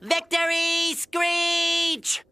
Victory, Screech!